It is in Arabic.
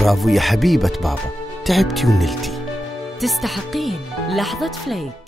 برافو يا حبيبة بابا تعبتي ونلتي تستحقين لحظة فليك.